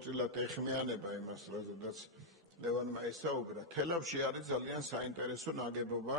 ყოველწილად ეხმიანება იმას, რაზედაც ლევანმა ისაუბრა. თელავში არის ძალიან საინტერესო ნაგებობა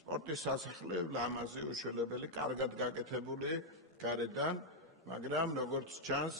სპორტის სასახლე, ლამაზი, უშველებელი, კარგად გაკეთებული გარედან, მაგრამ როგორც ჩანს,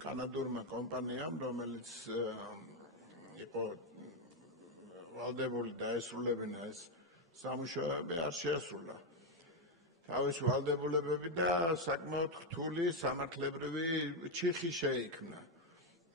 კანადურმა კომპანიამ, რომელიც იყო ვალდებული დაესრულებინა ეს სამუშაოები, არ შეასრულა. თავის ვალდებულებები და საკმაოდ რთული სამართლებრივი ჩიხი შეიქმნა.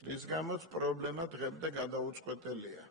რის გამოც პრობლემა დღემდე გადაუწყვეტელია.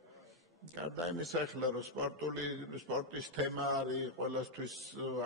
გარდა იმისა, ახლა რომ სპორტული სპორტის თემა არის ყველასთვის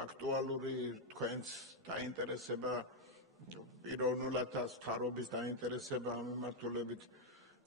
აქტუალური, თქვენს დაინტერესება პიროვნულადაც თარობის დაინტერესება ამ მიმართულებით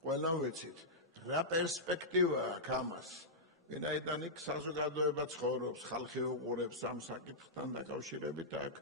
ყველა ვიცით. რა პერსპექტივა აქვს ამას? ვინაიდან იქ საზოგადოება ცხოვრობს, ხალხი უყურებს ამ საკითხთან დაკავშირებით, აქ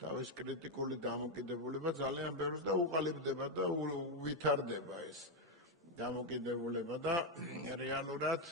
თავის კრიტიკული დამოკიდებულება ძალიან ბევრს და უყალიბდება და უვითარდება ეს დამოკიდებულება და რეალურად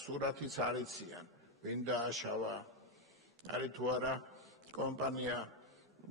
სურათიც არიციან, ვინ დააშავა არის თუ არა კომპანია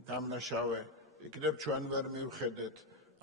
დამნაშავე, იქნებ ჩვენ ვერ მივხედეთ.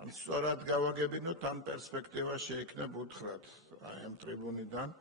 ან სწორად გავაგებინოთ ამ პერსპექტივა შეექნებ უთხრათ აი ამ ტრიბუნიდან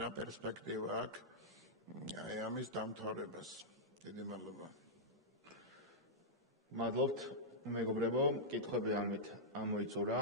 რა პერსპექტივა აქვს აი ამის დამთავრებას. დიდი მადლობა. მადლობთ მეგობრებო, კითხვები ამით ამოიწურა.